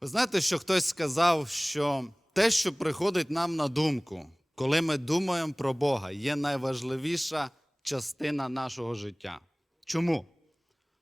Ви знаєте, що хтось сказав, що те, що приходить нам на думку, коли ми думаємо про Бога, є найважливіша частина нашого життя. Чому?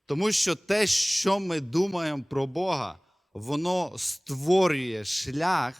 Тому що те, що ми думаємо про Бога, воно створює шлях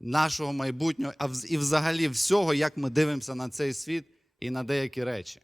нашого майбутнього і взагалі всього, як ми дивимося на цей світ і на деякі речі.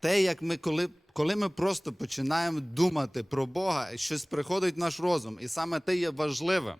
Те, як ми, коли, коли ми просто починаємо думати про Бога, щось приходить в наш розум, і саме те є важливим,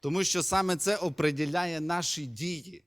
тому що саме це определяє наші дії.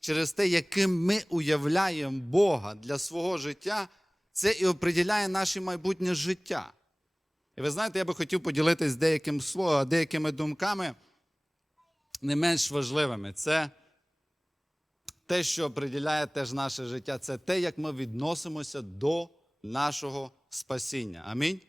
Через те, яким ми уявляємо Бога для свого життя, це і определяє наше майбутнє життя. І ви знаєте, я би хотів поділитися деяким словом, деякими думками, не менш важливими. Це те, що определяє теж наше життя, це те, як ми відносимося до нашого спасіння. Амінь.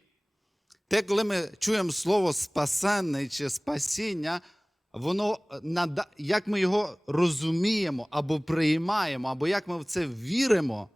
Те, коли ми чуємо слово спасенний чи спасіння, воно як ми його розуміємо або приймаємо, або як ми в це віримо,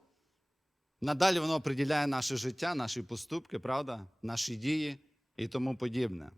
надалі воно определяє наше життя, наші поступки, правда, наші дії і тому подібне.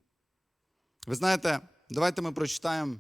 Ви знаєте, давайте ми прочитаємо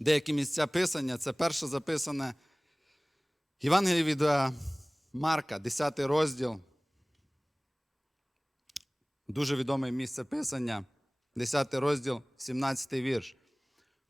деякі місця писання. Це перше записане Євангеліє від е, Марка, 10 розділ. Дуже відоме місце писання, 10 розділ, 17 вірш.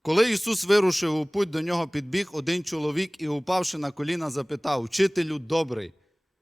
Коли Ісус вирушив у путь, до нього підбіг один чоловік і, упавши на коліна, запитав: Учителю добрий,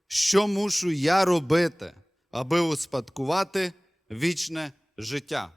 що мушу я робити, аби успадкувати вічне життя?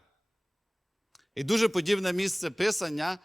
І дуже подібне місце писання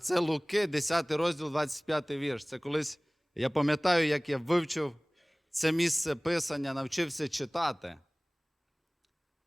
це Луки, 10 розділ, 25 вірш. Це колись я пам'ятаю, як я вивчив це місце писання, навчився читати.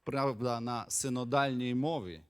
Правда, на синодальній мові.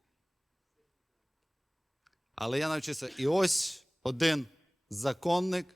Але я навчився. І ось один законник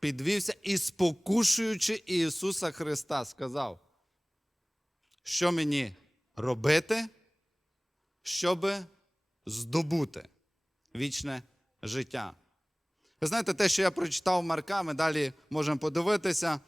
підвівся і, спокушуючи Ісуса Христа, сказав, що мені робити, щоби здобути вічне життя. Ви знаєте, те, що я прочитав Марка, ми далі можемо подивитися,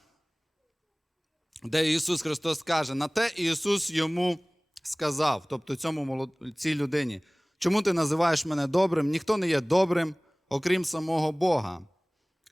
де Ісус Христос каже, на те Ісус йому сказав, тобто цьому молод- цій людині, чому ти називаєш мене добрим? Ніхто не є добрим, окрім самого Бога.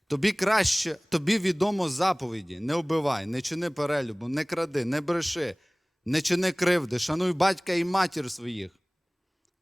Тобі краще, тобі відомо заповіді: не вбивай, не чини перелюбу, не кради, не бреши, не чини кривди, шануй батька і матір своїх.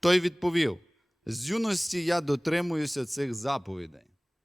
Той відповів: з юності я дотримуюся цих заповідей.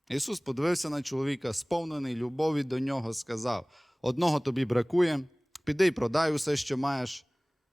Ісус подивився на чоловіка, сповнений любові до нього, сказав: одного тобі бракує, піди й продай усе, що маєш,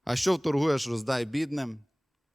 а що вторгуєш, роздай бідним.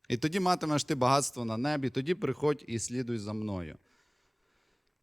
І тоді матимеш ти багатство на небі, тоді приходь і слідуй за мною.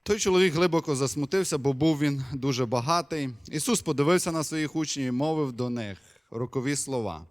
Той чоловік глибоко засмутився, бо був він дуже багатий. Ісус подивився на своїх учнів і мовив до них рокові слова.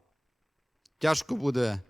Тяжко буде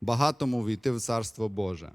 багатому війти в Царство Боже.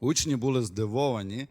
Учні були здивовані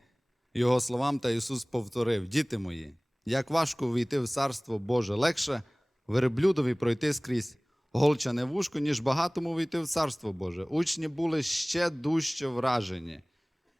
його словам, та Ісус повторив: Діти мої, як важко війти в Царство Боже, легше верблюдові пройти скрізь голчане вушко, ніж багатому війти в Царство Боже. Учні були ще дужче вражені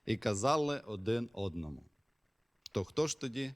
і казали один одному. То хто ж тоді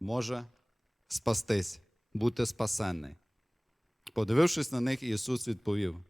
може спастись, бути спасенний? Подивившись на них, Ісус відповів: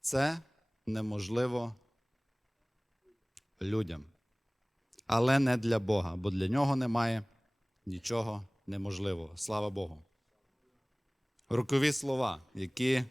це неможливо людям, але не для Бога, бо для нього немає нічого неможливого. Слава Богу. Рокові слова, які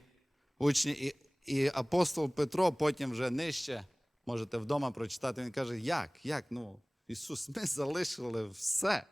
учні і, і апостол Петро потім вже нижче можете вдома прочитати. Він каже: Як? Як? Ну, Ісус, ми залишили все.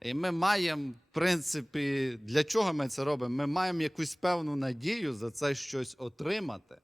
І ми маємо, в принципі, для чого ми це робимо? Ми маємо якусь певну надію за це щось отримати.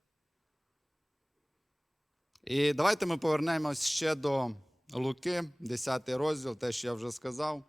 І давайте ми повернемось ще до Луки, 10 розділ, те, що я вже сказав,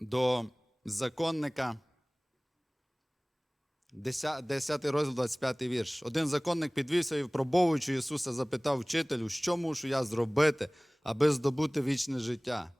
до законника. 10 10 розділ, 25 вірш. Один законник підвівся і, впробовуючи Ісуса, запитав вчителю, що мушу я зробити, аби здобути вічне життя.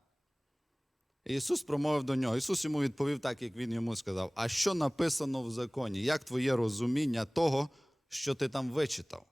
І Ісус промовив до нього. Ісус йому відповів так, як він йому сказав: А що написано в законі? Як твоє розуміння того, що ти там вичитав?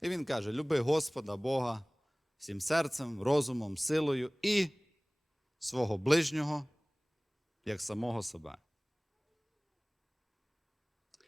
І він каже: Люби Господа, Бога всім серцем, розумом, силою і свого ближнього, як самого себе.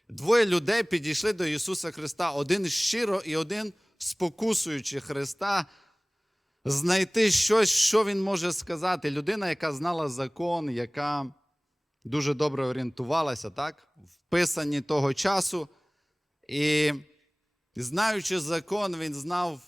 двоє людей підійшли до Ісуса Христа, один щиро і один спокусуючи Христа, знайти щось, що Він може сказати. Людина, яка знала закон, яка дуже добре орієнтувалася, так, в писанні того часу. І знаючи закон, він знав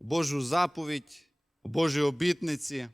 Божу заповідь, Божі обітниці,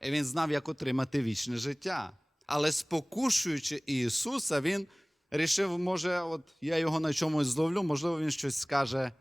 і він знав, як отримати вічне життя. Але спокушуючи Ісуса, він рішив, може, от я його на чомусь зловлю, можливо, він щось скаже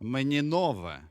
мені нове.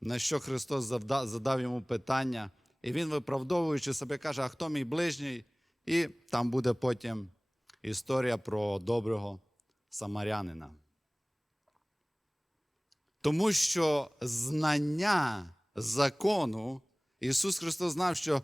На що Христос задав йому питання, і він, виправдовуючи себе, каже: А хто мій ближній? І там буде потім історія про доброго самарянина. Тому що знання закону, Ісус Христос знав, що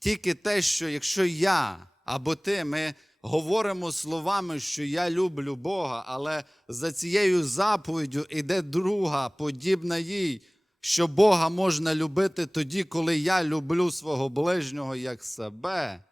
тільки те, що якщо я або ти, ми говоримо словами, що я люблю Бога, але за цією заповіддю іде друга, подібна їй, що Бога можна любити тоді, коли я люблю свого ближнього як себе,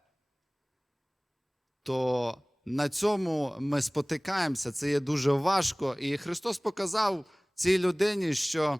то на цьому ми спотикаємося, це є дуже важко. І Христос показав цій людині, що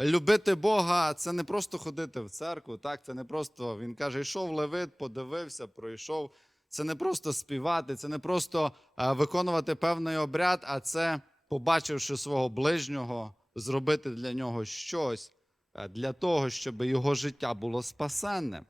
любити Бога це не просто ходити в церкву, так, це не просто, він каже, йшов Левит, подивився, пройшов. Це не просто співати, це не просто е, виконувати певний обряд, а це, побачивши свого ближнього, зробити для нього щось е, для того, щоб його життя було спасенним.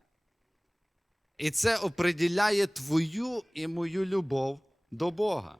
І це определяє твою і мою любов до Бога.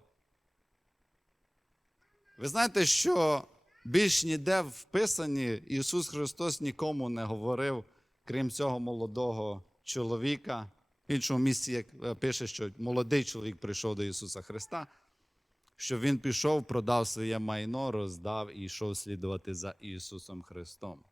Ви знаєте, що більш ніде в Писанні Ісус Христос нікому не говорив, крім цього молодого чоловіка. В іншому місці як е, пише, що молодий чоловік прийшов до Ісуса Христа, що Він пішов, продав своє майно, роздав і йшов слідувати за Ісусом Христом.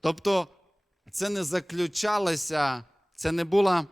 Тобто, це не заключалося, це не була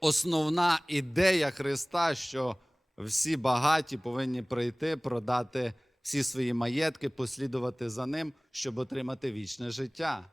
основна ідея Христа, що всі багаті повинні прийти, продати всі свої маєтки, послідувати за ним, щоб отримати вічне життя.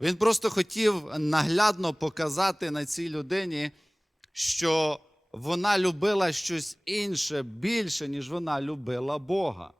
Він просто хотів наглядно показати на цій людині, що вона любила щось інше більше, ніж вона любила Бога.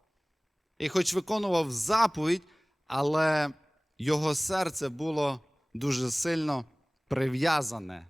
І хоч виконував заповідь, але його серце було дуже сильно прив'язане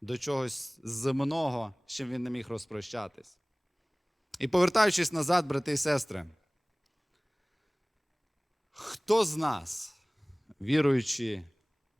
до чогось земного, з чим він не міг розпрощатись. І повертаючись назад, брати і сестри, хто з нас, віруючи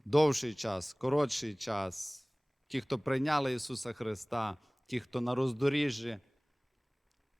довший час, коротший час, ті, хто прийняли Ісуса Христа, ті, хто на роздоріжжі,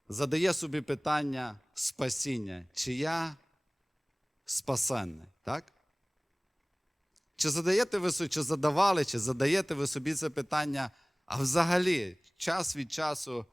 задає собі питання спасіння, чи я спасенний, так? Чи задаєте ви чи задавали, чи задаєте ви собі це питання, а взагалі, час від часу,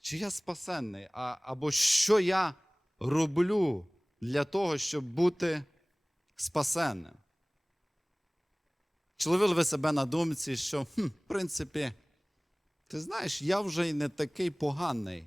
чи я спасенний, а, або що я роблю для того, щоб бути спасенним? Чи ловили ви себе на думці, що, хм, в принципі, ти знаєш, я вже й не такий поганий.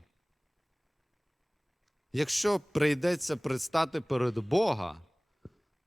Якщо прийдеться предстати перед Бога,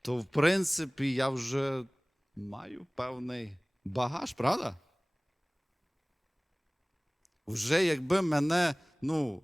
то в принципі я вже маю певний багаж, правда? Вже якби мене, ну,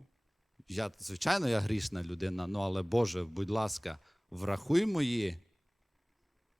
я, звичайно, я грішна людина, ну але Боже, будь ласка, врахуй мої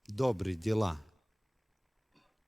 добрі діла,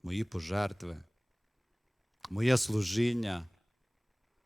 мої пожертви, моє служіння.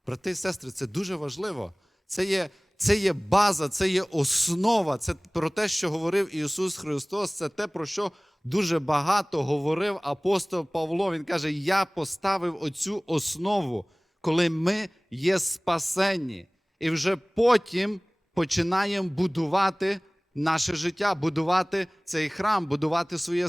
Брати і сестри, це дуже важливо. Це є, це є база, це є основа. Це про те, що говорив Ісус Христос, це те, про що дуже багато говорив апостол Павло. Він каже: Я поставив оцю основу, коли ми є спасенні. І вже потім починаємо будувати наше життя, будувати цей храм, будувати своє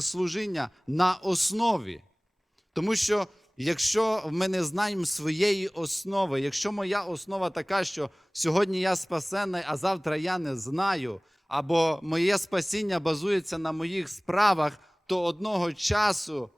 служіння на основі. Тому що якщо ми не знаємо своєї основи, якщо моя основа така, що сьогодні я спасенний, а завтра я не знаю, або моє спасіння базується на моїх справах, то одного часу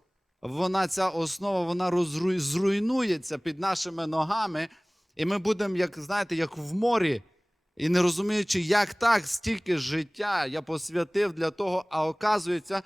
вона, ця основа вона зруйнується під нашими ногами, і ми будемо, як знаєте, як в морі. І не розуміючи, як так, стільки життя я посвятив для того, а оказується,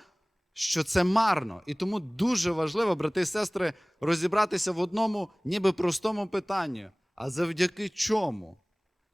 що це марно. І тому дуже важливо, брати і сестри, розібратися в одному ніби простому питанні. А завдяки чому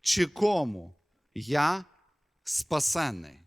чи кому я спасений?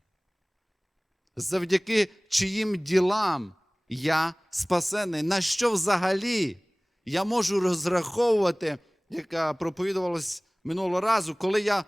Завдяки чиїм ділам я спасений? На що взагалі я можу розраховувати, яка проповідувалась минулого разу, коли я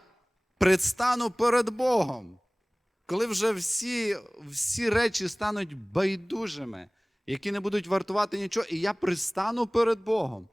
предстану перед Богом? коли вже всі, всі речі стануть байдужими, які не будуть вартувати нічого, і я пристану перед Богом.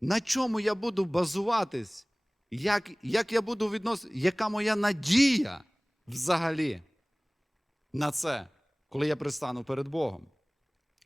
На чому я буду базуватись? Як, як я буду відносити, яка моя надія взагалі на це, коли я пристану перед Богом?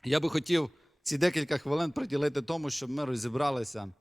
Я би хотів ці декілька хвилин приділити тому, щоб ми розібралися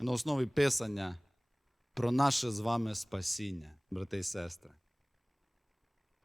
на основі Писання про наше з вами спасіння, брати і сестри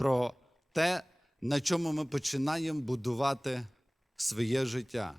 про те, на чому ми починаємо будувати своє життя.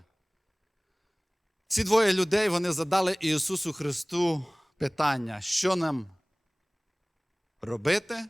Ці двоє людей вони задали Ісусу Христу питання, що нам робити,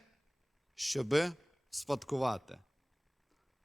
щоб спадкувати.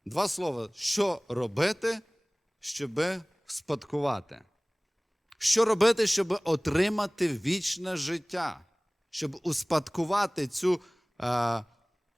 Два слова: що робити, щоб спадкувати? Що робити, щоб отримати вічне життя, щоб успадкувати цю. Е,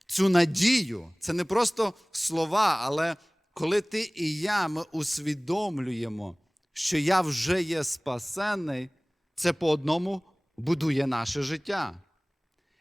цю надію. Це не просто слова, але коли ти і я ми усвідомлюємо, що я вже є спасений, це по одному будує наше життя.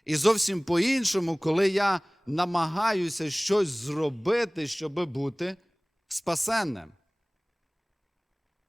І зовсім по-іншому, коли я намагаюся щось зробити, щоб бути спасенним.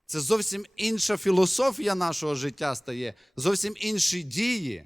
Це зовсім інша філософія нашого життя стає, зовсім інші дії.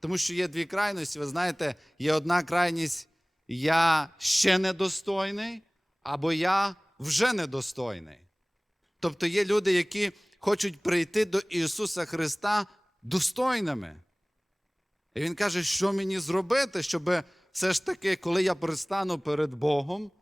Тому що є дві крайності. Ви знаєте, є одна крайність я ще недостойний, або я вже недостойний. Тобто є люди, які хочуть прийти до Ісуса Христа достойними. І Він каже, що мені зробити, щоб все ж таки, коли я пристану перед Богом,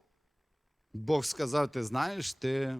Бог сказав: ти знаєш, ти,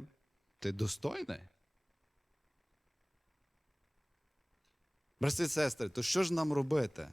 ти достойний. Брати і сестри, то що ж нам робити?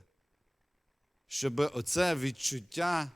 Щоб оце відчуття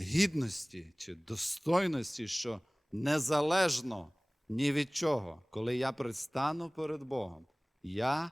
гідності чи достойності, що незалежно ні від чого, коли я предстану перед Богом, я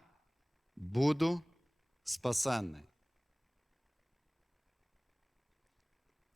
буду спасенний.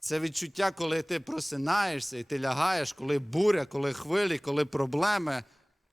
Це відчуття, коли ти просинаєшся і ти лягаєш, коли буря, коли хвилі, коли проблеми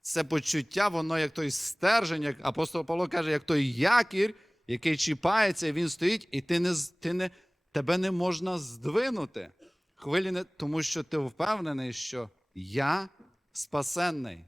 це почуття, воно як той стержень, як апостол Павло каже, як той якір, який чіпається, і він стоїть, і ти не, ти не, тебе не можна здвинути. Хвилі не, тому що ти впевнений, що я спасенний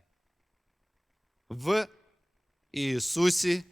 в Ісусі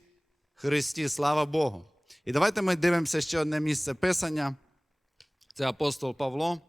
Христі. Слава Богу. І давайте ми дивимося ще одне місце Писання. Це апостол Павло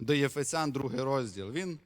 до Єфесян, другий розділ. Він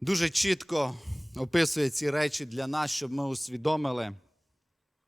дуже чітко описує ці речі для нас, щоб ми усвідомили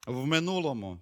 в минулому.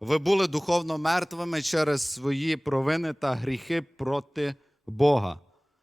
Ви були духовно мертвими через свої провини та гріхи проти Бога,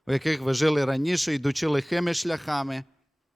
у яких ви жили раніше, йдучи лихими шляхами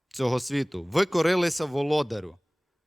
цього світу. Ви корилися володарю,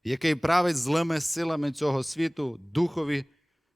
який править злими силами цього світу, духові,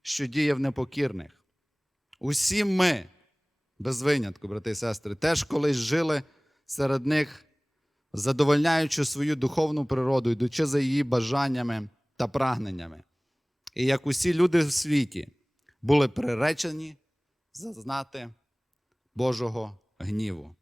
що діє в непокірних. Усі ми, без винятку, брати і сестри, теж колись жили серед них, задовольняючи свою духовну природу, йдучи за її бажаннями та прагненнями. І як усі люди в світі були приречені зазнати Божого гніву.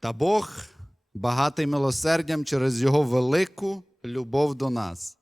Та Бог, багатий милосердям через Його велику любов до нас.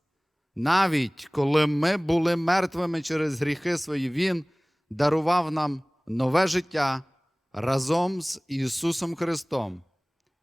Навіть коли ми були мертвими через гріхи свої, Він дарував нам нове життя разом з Ісусом Христом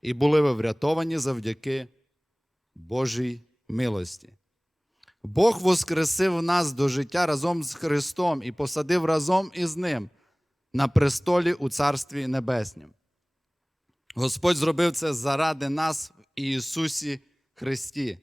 і були ви врятовані завдяки Божій милості. Бог воскресив нас до життя разом з Христом і посадив разом із Ним на престолі у Царстві Небеснім. Господь зробив це заради нас в Ісусі Христі.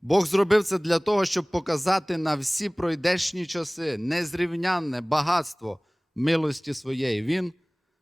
Бог зробив це для того, щоб показати на всі пройдешні часи незрівнянне багатство милості своєї. Він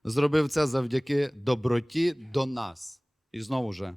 зробив це завдяки доброті до нас. І знову ж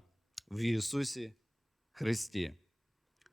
в Ісусі Христі.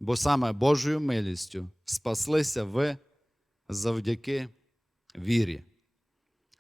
Бо саме Божою милістю спаслися ви завдяки вірі.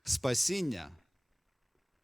спасіння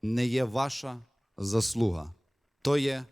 не є ваша заслуга, то є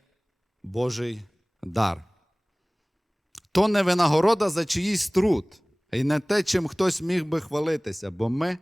Божий дар. То не винагорода за чиїсь труд, і не те, чим хтось міг би хвалитися, бо ми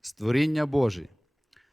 створіння Божі.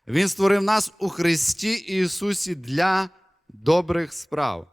Він створив нас у Христі Ісусі для добрих справ.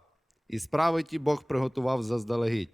І справи ті Бог приготував заздалегідь,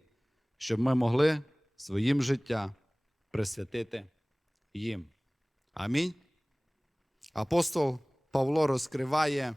щоб ми могли своїм життя присвятити їм. Амінь. Апостол Павло розкриває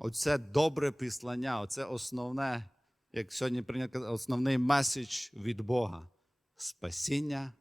оце добре післання, оце основне, як сьогодні прийнято, основний меседж від Бога. Спасіння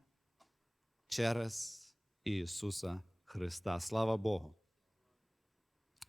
через Ісуса Христа. Слава Богу.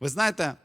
Ви знаєте,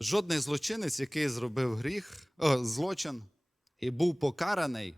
жодний злочинець, який зробив гріх, о, злочин і був покараний,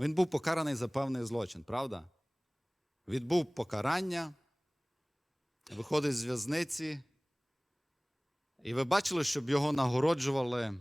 він був покараний за певний злочин, правда? Відбув покарання, виходить з в'язниці, і ви бачили, щоб його нагороджували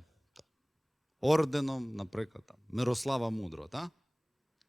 орденом, наприклад, там, Мирослава Мудро, так?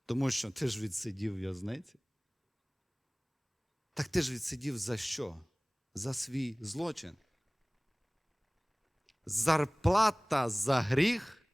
Тому що ти ж відсидів в'язниці. Так ти ж відсидів за що? За свій злочин. Зарплата за гріх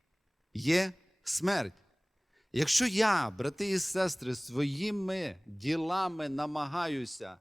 є смерть. Якщо я, брати і сестри, своїми ділами намагаюся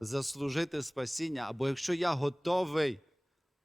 заслужити спасіння, або якщо я готовий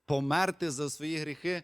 померти за свої гріхи,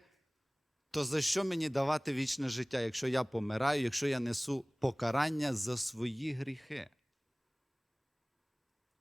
то за що мені давати вічне життя, якщо я помираю, якщо я несу покарання за свої гріхи?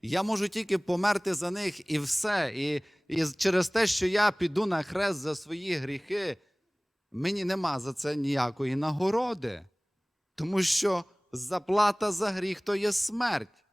Я можу тільки померти за них і все. І, і через те, що я піду на хрест за свої гріхи, мені нема за це ніякої нагороди. Тому що заплата за гріх то є смерть.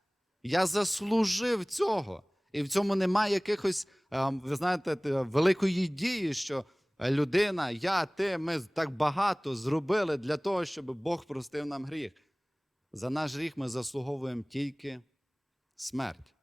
Я заслужив цього. І в цьому немає якихось, е, ви знаєте, великої дії, що людина, я, ти, ми так багато зробили для того, щоб Бог простив нам гріх. За наш гріх ми заслуговуємо тільки смерть.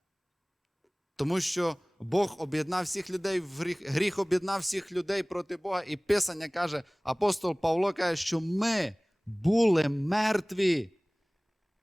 Тому що Бог об'єднав всіх людей в гріх, гріх об'єднав всіх людей проти Бога. І Писання каже, апостол Павло каже, що ми були мертві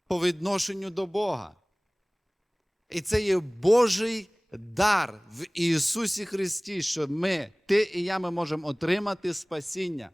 по відношенню до Бога. І це є Божий дар в Ісусі Христі, що ми, ти і я, ми можемо отримати спасіння.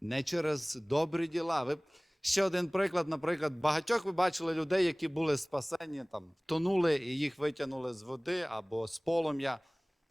Не через добрі діла. Ви ще один приклад, наприклад, багатьох ви бачили людей, які були спасені, там, тонули і їх витягнули з води або з полум'я,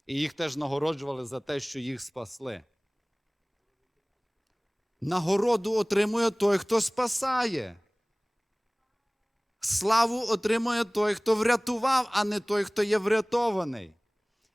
і їх теж нагороджували за те, що їх спасли. Нагороду отримує той, хто спасає. Славу отримує той, хто врятував, а не той, хто є врятований.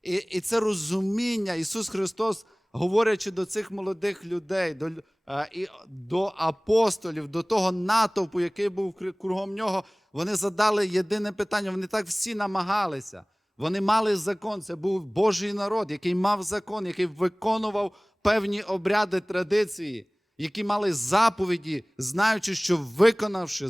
І, і це розуміння Ісус Христос, говорячи до цих молодих людей, до, е, і до апостолів, до того натовпу, який був кругом нього, вони задали єдине питання. Вони так всі намагалися. Вони мали закон. Це був Божий народ, який мав закон, який виконував певні обряди, традиції, які мали заповіді, знаючи, що виконавши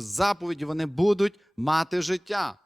заповіді, вони будуть мати життя.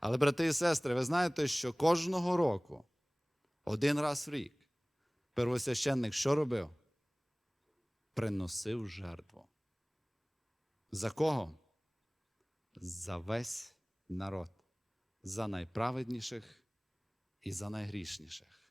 Але, брати і сестри, ви знаєте, що кожного року, один раз в рік, первосвященник що робив? Приносив жертву. За кого? За весь народ, за найправедніших і за найгрішніших.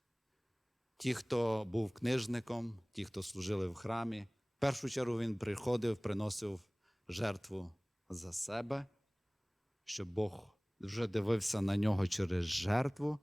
Ті, хто був книжником, ті, хто служили в храмі, в першу чергу він приходив, приносив жертву за себе, щоб Бог вже дивився на нього через жертву,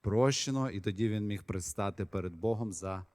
прощено, і тоді він міг предстати перед Богом за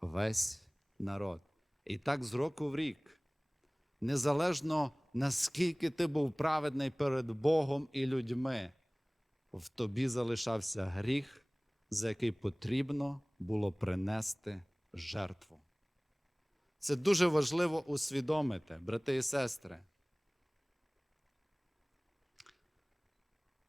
весь народ. І так з року в рік, незалежно наскільки ти був праведний перед Богом і людьми, в тобі залишався гріх, за який потрібно було принести жертву. Це дуже важливо усвідомити, брати і сестри.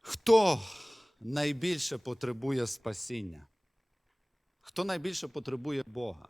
Хто найбільше потребує спасіння? Хто найбільше потребує Бога?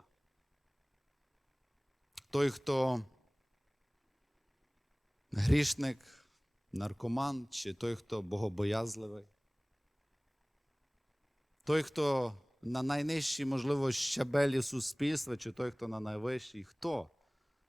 Той, хто грішник, наркоман, чи той, хто богобоязливий? Той, хто на найнижчій, можливо, щабелі суспільства, чи той, хто на найвищій? Хто,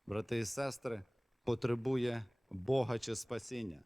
брати і сестри, потребує Бога чи спасіння.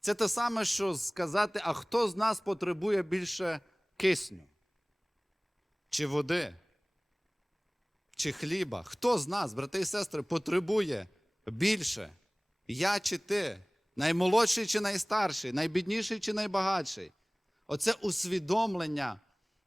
Це те саме, що сказати, а хто з нас потребує більше кисню? Чи води? Чи хліба? Хто з нас, брати і сестри, потребує більше? Я чи ти? Наймолодший чи найстарший, найбідніший чи найбагатший? Оце усвідомлення.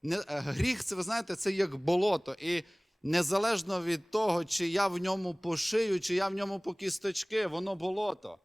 Е, Гріх, це ви знаєте, це як болото. І незалежно від того, чи я в ньому по шию, чи я в ньому по кісточки, воно болото.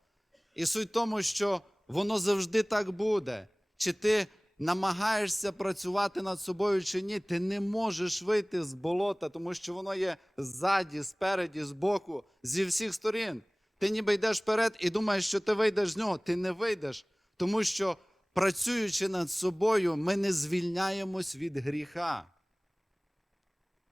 І суть в тому, що воно завжди так буде. Чи ти намагаєшся працювати над собою чи ні, ти не можеш вийти з болота, тому що воно є ззаді, спереді, збоку, зі всіх сторін. Ти ніби йдеш вперед і думаєш, що ти вийдеш з нього. Ти не вийдеш, тому що працюючи над собою, ми не звільняємось від гріха.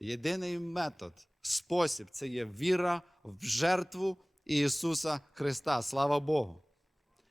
Єдиний метод, спосіб це є віра в жертву Ісуса Христа. Слава Богу.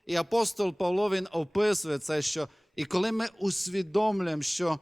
І апостол Павло він описує це, що і коли ми усвідомлюємо, що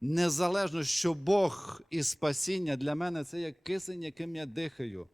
незалежно, що Бог і спасіння для мене це як кисень, яким я дихаю,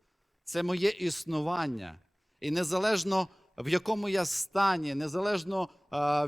це моє існування. І незалежно в якому я стані, незалежно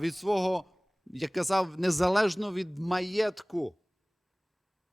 від свого, як казав, незалежно від маєтку.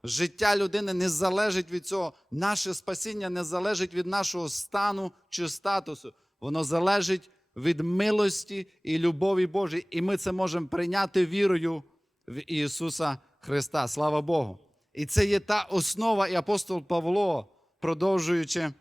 Життя людини не залежить від цього. Наше спасіння не залежить від нашого стану чи статусу. Воно залежить від милості і любові Божої. І ми це можемо прийняти вірою в Ісуса Христа. Слава Богу. І це є та основа, і апостол Павло, продовжуючи,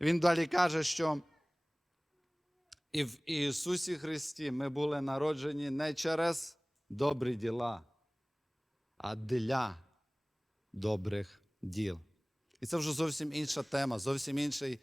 він далі каже, що і в Ісусі Христі ми були народжені не через добрі діла, а для добрих діл. І це вже зовсім інша тема, зовсім інший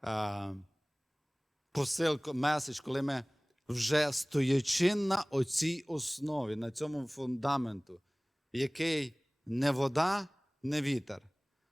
а, посил, меседж, коли ми вже стоячи на оцій основі, на цьому фундаменту, який не вода, не вітер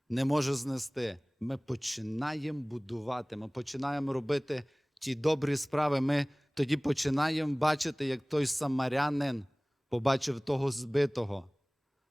не може знести. Ми починаємо будувати, ми починаємо робити ті добрі справи. Ми тоді починаємо бачити, як той самарянин побачив того збитого.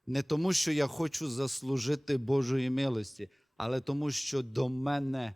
Не тому, що я хочу заслужити Божої милості, але тому, що до мене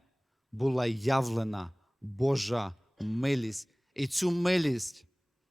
була явлена Божа милість. І цю милість,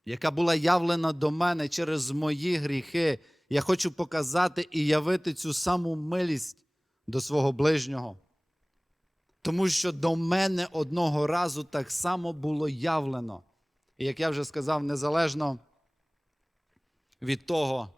яка була явлена до мене через мої гріхи, я хочу показати і явити цю саму милість до свого ближнього. Тому що до мене одного разу так само було явлено. І як я вже сказав, незалежно від того,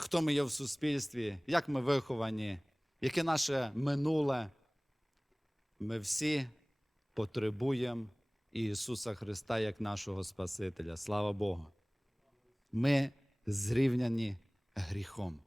хто ми є в суспільстві, як ми виховані, яке наше минуле, ми всі потребуємо Ісуса Христа як нашого Спасителя. Слава Богу. Ми зрівняні гріхом.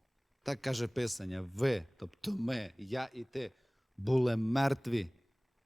Так каже Писання, ви, тобто ми, я і ти, були мертві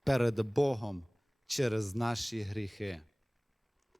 перед Богом через наші гріхи.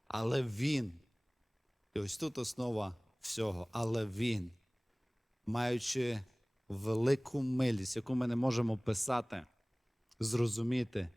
Але Він, і ось тут основа всього, але Він, маючи велику милість, яку ми не можемо писати, зрозуміти,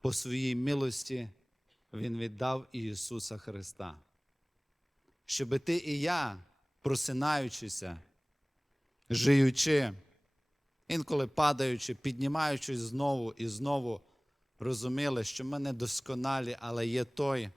по своїй милості Він віддав Ісуса Христа. Щоби ти і я, просинаючися, жиючи, інколи падаючи, піднімаючись знову і знову, розуміли, що ми не досконалі, але є той,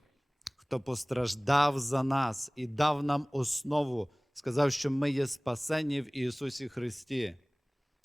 хто постраждав за нас і дав нам основу, сказав, що ми є спасені в Ісусі Христі.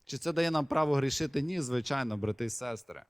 Чи це дає нам право грішити? Ні, звичайно, брати і сестри.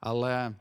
Але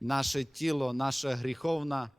наше тіло, наша гріховна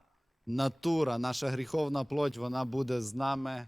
натура, наша гріховна плоть, вона буде з нами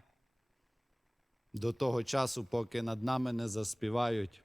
до того часу, поки над нами не заспівають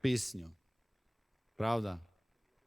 пісню. Правда?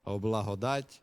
О благодать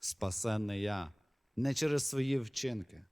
спасенний я. Не через свої вчинки.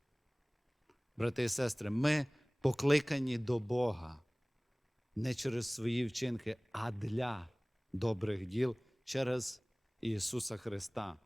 Брати і сестри, ми покликані до Бога не через свої вчинки, а для добрих діл через Ісуса Христа.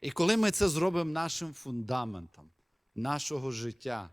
І коли ми це зробимо нашим фундаментом нашого життя,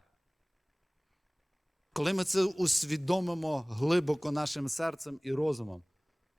коли ми це усвідомимо глибоко нашим серцем і розумом,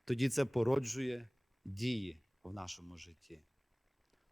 тоді це породжує дії в нашому житті.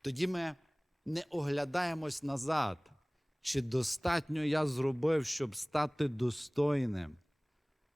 Тоді ми не оглядаємось назад, чи достатньо я зробив, щоб стати достойним,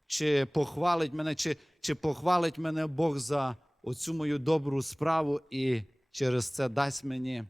чи похвалить мене, чи, чи похвалить мене Бог за оцю мою добру справу, і через це дасть мені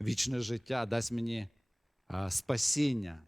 вічне життя, дасть мені а, спасіння.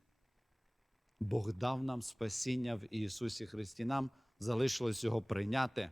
Бог дав нам спасіння в Ісусі Христі. Нам залишилось його прийняти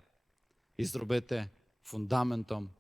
і зробити фундаментом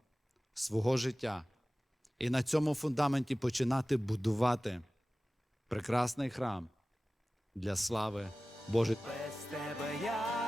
свого життя. І на цьому фундаменті починати будувати прекрасний храм для слави Божої. Без тебе я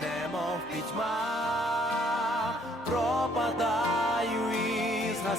немов пітьма,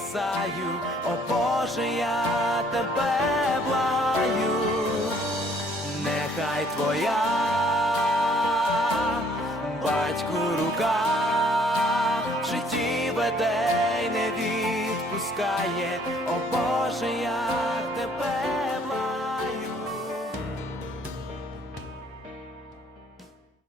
і згасаю, о Боже, я тебе благаю, нехай твоя батьку рука в житті веде й не відпускає, о Боже, я.